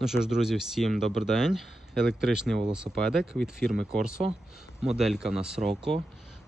Ну що ж, друзі, всім добрий день. Електричний велосипедик від фірми Corso. Моделька нас Rocco.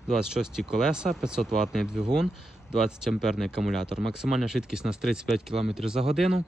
26 колеса, 500 ватний двигун, 20 амперний акумулятор. Максимальна швидкість у нас 35 км за годину.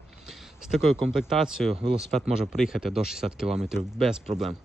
З такою комплектацією велосипед може приїхати до 60 км без проблем.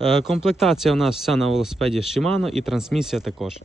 Е, Комплектація у нас вся на велосипеді Shimano і трансмісія також.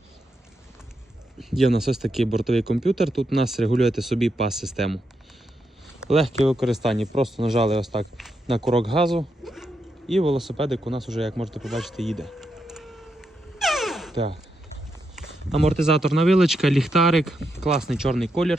Є у нас ось такий бортовий комп'ютер. Тут у нас регулюєте собі пас-систему. Легке використання. Просто нажали ось так на курок газу. І велосипедик у нас вже, як можете побачити, їде. Так. Амортизаторна вилочка, ліхтарик, класний чорний колір.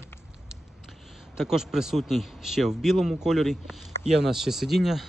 Також присутній ще в білому кольорі. Є в нас ще сидіння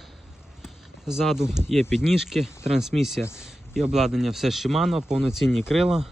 ззаду, є підніжки, трансмісія і обладнання все Shimano, повноцінні крила,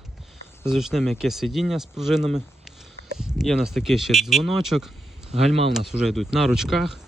зручне м'яке сидіння з пружинами. Є у нас такий ще дзвоночок. Гальма у нас вже йдуть на ручках.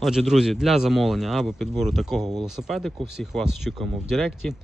Отже, друзі, для замовлення або підбору такого велосипедику всіх вас очікуємо в Директі.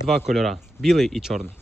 Два кольора білий і чорний.